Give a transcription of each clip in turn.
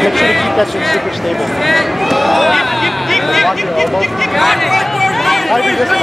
Make sure to keep that super stable.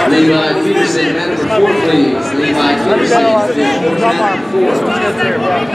Levi Peterson, man number four, please. Levi Peterson, man four.